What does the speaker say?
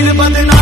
बदनाम